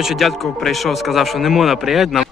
Коротше, дядько прийшов, сказав, що не можна приїхати нам.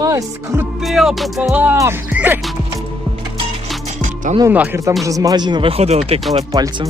Ай, скрутило пополам! Та ну нахер, там вже з магазину виходили, тикали пальцем.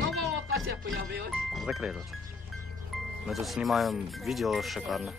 Нова локація появилась. Закрий рот. Мы тут снимаем видео шикарно.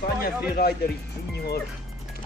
Саня фрірайдер і Junior.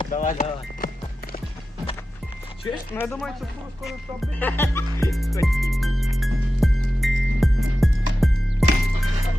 Давай, давай. Чуєш? Ну я думаю, це скоро стоп.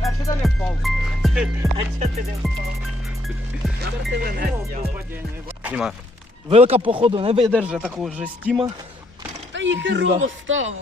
А що там не впав? А чого ти не впав? Що ти мене? Снимаю. Вилка, походу, не видержить такого же стіма. Та їх херово стало.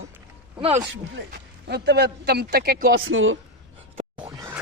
У нас блядь, у тебе там таке коснуло.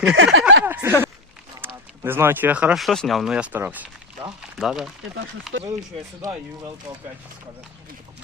Не знаю, чи я хорошо снял, но я старался. Да? Да, да. Вилучу я сюди і вилка опять скаже.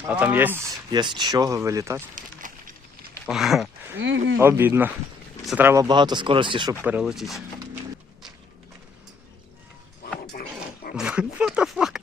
А там есть, есть з чого вилітати. Обідно. Це треба багато скорості, щоб перелетіти. What the fuck?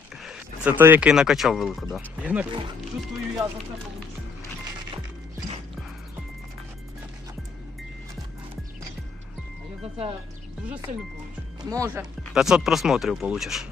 Це той, який накачав велику, да. Я чувствую, я за це получу. За це дуже сильно получу. Може. 500 просмотрів получиш.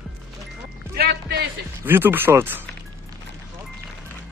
5 тисяч. В YouTube Shorts.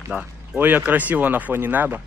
Да. Ой, як красиво на фоні неба.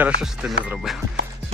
Хорошо, що ти не зробив.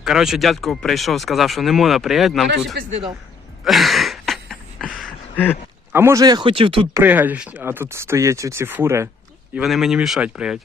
Коротше, дядько прийшов, сказав, що не можна приїхати нам Краще тут. пізди дав. А може я хотів тут пригати, а тут стоять оці фури, і вони мені мішають пригати.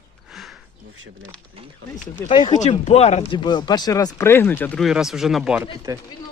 Та я хотів бар, типу, перший раз пригнуть, а другий раз вже на бар піти. Він ну.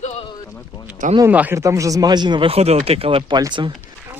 Та. Та ну нахер, там вже з магазину виходили, тикали пальцем.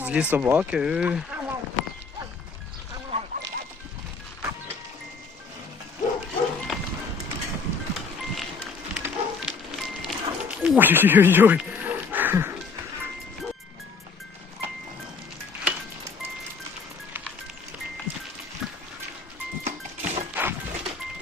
Злі собаки. е. Ой-ой-ой.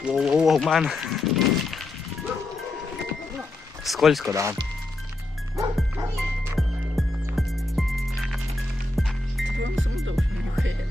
Воу-воу-воу, мен. Скользко, да. Прям сам самодовж нюхає.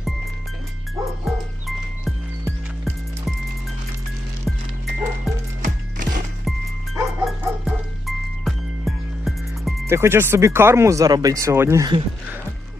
Ти хочеш собі карму заробити сьогодні?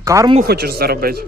Карму хочеш заробити?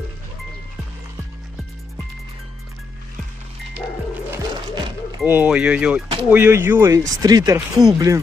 Ой-ой-ой, ой-ой-ой, стрітер, фу, блін.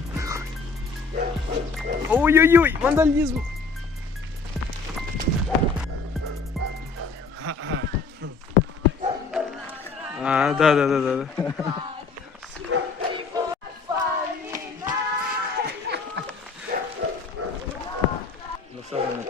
Ой-ой-ой, вандалізм. А, да,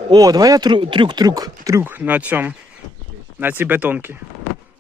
О, давай я трю- трюк, трюк, трюк на цьому. На цій бетонці.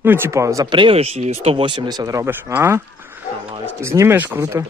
Ну, типа, запригаєш і 180 робиш. А? Знімеш, круто.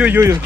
Ой-ой-ой.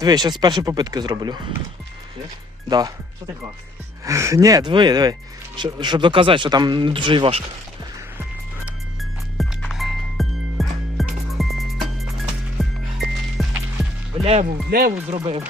Диви, зараз перші попитки зроблю. Є? Да. Що ти клас? Ні, диви, диви. Щоб, щоб доказати, що там не дуже і важко. Вліво, вліво зробив.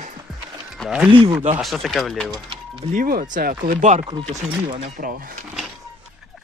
Да? Вліво, да. А що таке вліво? Вліво це коли бар крутиш вліво, а не вправо.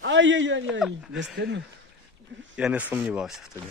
Ай-яй-яй-яй. Не стидно? Я не сумнівався в тобі.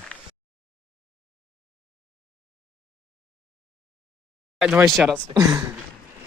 Давай ще раз.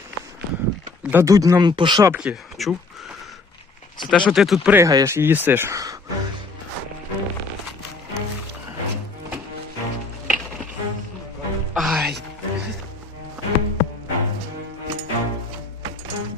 Дадуть нам по шапці, чув? Це те, що ти тут пригаєш і їсиш. Ай.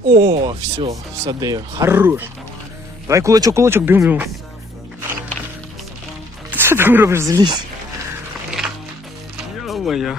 О, все, всадив. Хорош. Давай кулачок, кулачок, бім бім. Що там робиш залізь? Йо-моє.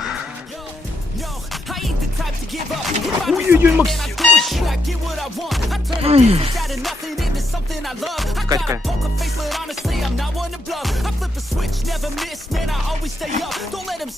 Ой-ой-ой, Максим.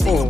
О.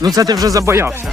Ну це ти вже забоявся.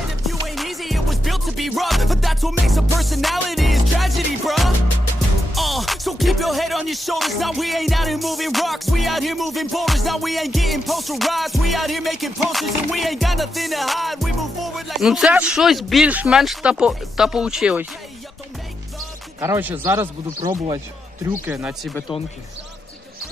Uh, so keep your head on your shoulders. Now we ain't out here moving rocks. We out here moving boulders. Now we ain't getting posterized. We out here making posters and we ain't got nothing to hide. We move forward like Ну це щось більш-менш та, по, та получилось. Коротше, зараз буду пробувати трюки на ці бетонки.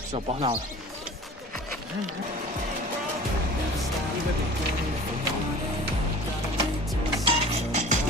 Все, погнали.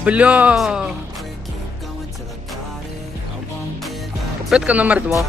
Бля. Попитка номер два.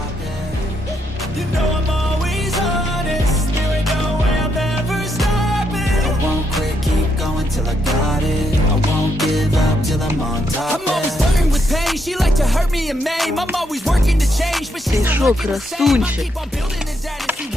Ти що, красунчик?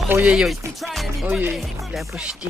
Ой-ой-ой. Ой-ой, бля, почти.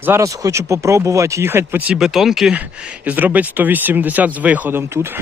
Зараз хочу попробувати їхати по цій бетонці і зробити 180 з виходом тут.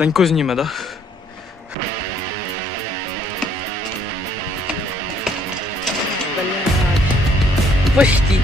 Санько зніме, так? Да? Почти.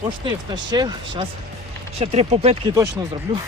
Пошти втащив, зараз ще три попитки точно зроблю.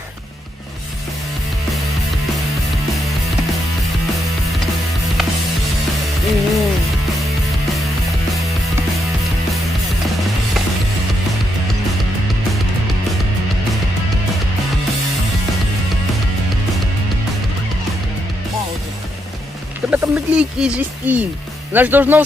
Тебе там наклейки из жести. Наш должно,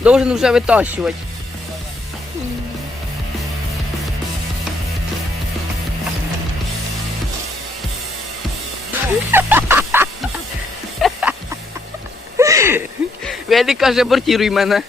должен уже вытащивать. Велі каже, абортируй мене.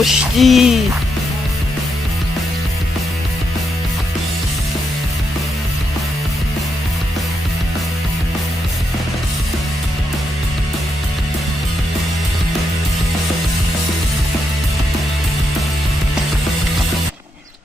Почти.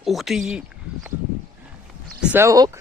Ух ї- Все ок?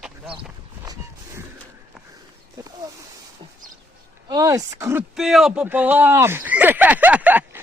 Ай, скрутило пополам!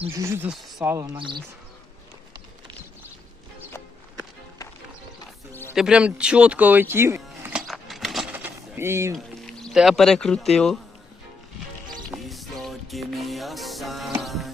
Ну чуть-чуть засосало на низ. Ти прям чітко летів і тебе перекрутило. Please, Lord, give me a sign,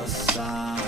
a sign.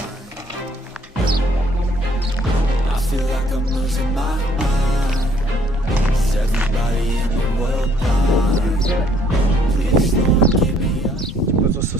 I feel like I'm losing my mind.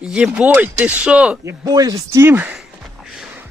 Єбой, ти що? Єбой бой же стім!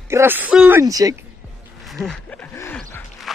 Красунчик!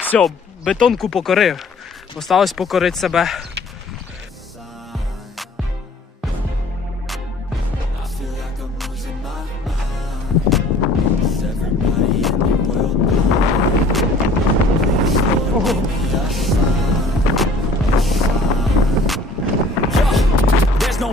Все, бетонку покорив. Осталось покорити себе.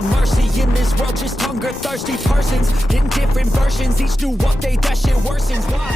No mercy in this world, just hunger thirsty persons in different versions. Each new update, that shit worsens. Why?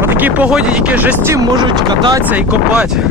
По такій погоді тільки жесті можуть кататися і копати.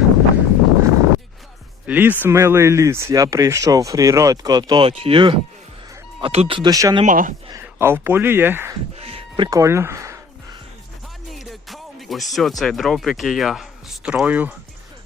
Ліс, милий ліс. Я прийшов фрірайд катати. Є. А тут доща нема. А в полі є. Прикольно. Ось цей дроп, який я строю.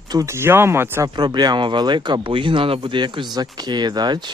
Тут яма, ця проблема велика, бо її треба буде якось закидати.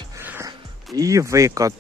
І викат.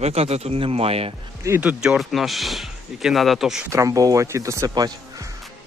Виката тут немає. І тут дьорт наш, який треба теж втрамбовувати і досипати.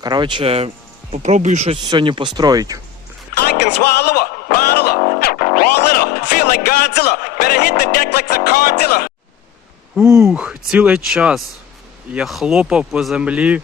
Коротше, попробую щось сьогодні построїти. Ух, цілий час я хлопав по землі,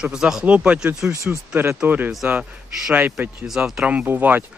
щоб захлопати оцю всю територію, зашейпати, завтрамбувати.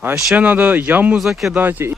А ще треба яму закидати.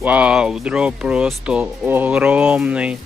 Вау, дроп просто огромний.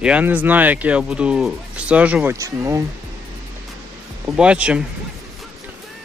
Я не знаю, як я буду всаджувати, ну побачимо.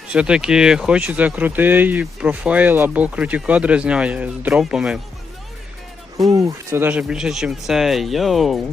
Все-таки хочеться крутий профайл або круті кадри зняти з дропами. Ух, це навіть більше, ніж це. Йоу.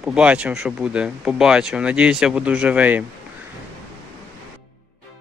Побачимо, що буде. Побачимо. Надіюсь, я буду живий.